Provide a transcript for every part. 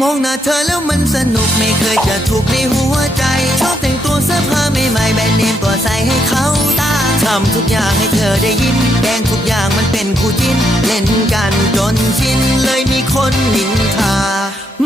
มองหน้าเธอแล้วมันสนุกไม่เคยจะถูกในหัวใจ ชอบแต่งตัวเสื้อผ้าใหม่ๆแบรนด์เนมก็ใส่ให้เขาตาทำทุกอย่างให้เธอได้ยินแกล้งทุกอย่างมันเป็นคู่จิ้น เล่นกันจนชินเลยมีคนนินทา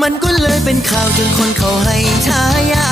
มันก็เลยเป็นข่าวจนคนเขาให้ฉายา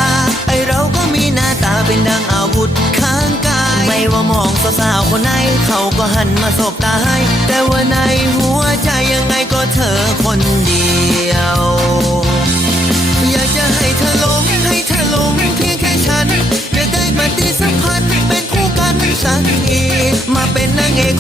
ไอเราก็มีหน้าตาเป็นดังอาวุธข้างกาย ไม่ว่ามองสาวๆคนไหนเขาก็หันมาสบตาให้ แต่ว่าในหัวใจยังไงก็เธอคนเดียว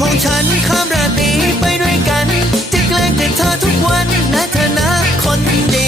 ของฉันข้ามราตรีไปด้วยกัน จะแกล้งแต่เธอทุกวันนะเธอนะคนดี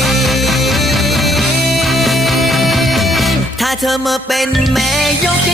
ถ้าเธอมาเป็นแม่ยก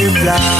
หรือเปล่า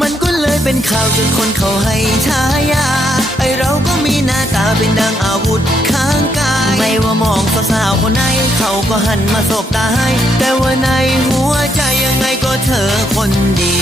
มันก็เลยเป็นข่าวจนคนเขาให้ฉายาไอเราก็มีหน้าตาเป็นดังอาวุธข้างกาย ไม่ว่ามองสาวๆคนไหน เขาก็หันมาสบตาให้ แต่ว่าในหัวใจยังไงก็เธอคนเดียว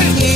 ที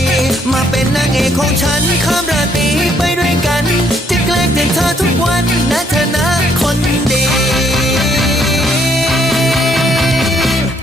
มาเป็นนางเอกของฉันข้ามราตรีไปด้วยกัน จะแกล้งแต่เธอทุกวันนะเธอนะคนดี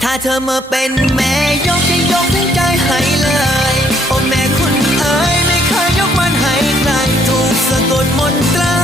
ถ้าเธอมาเป็นแม่ยกจะยกทั้งใจให้เลยโอ้แม่คุณเอ๋ยไม่เคยยกมันให้ใครถูกสะกดมนตรา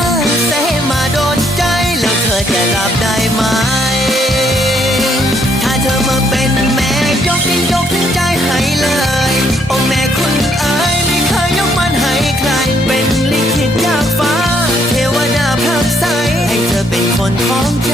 เสมาโดนใจแล้วเธอจะรับได้ไหม คนของใจ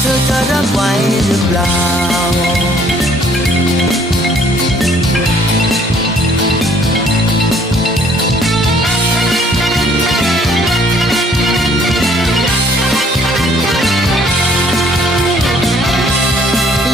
เธอจะรับไหวหรือเปล่า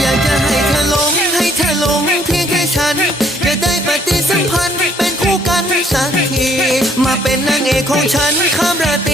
อยากจะให้เธอหลงให้เธอหลงเพียงแค่ฉัน จะได้ปฏิสัมพันธ์เป็นคู่กันสักที มาเป็นนางเอกของฉันข้ามราตรี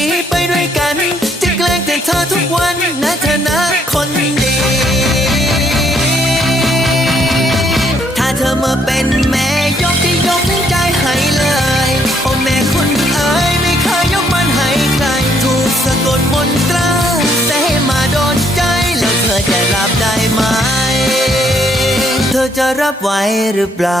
จะรับไหวหรือเปล่า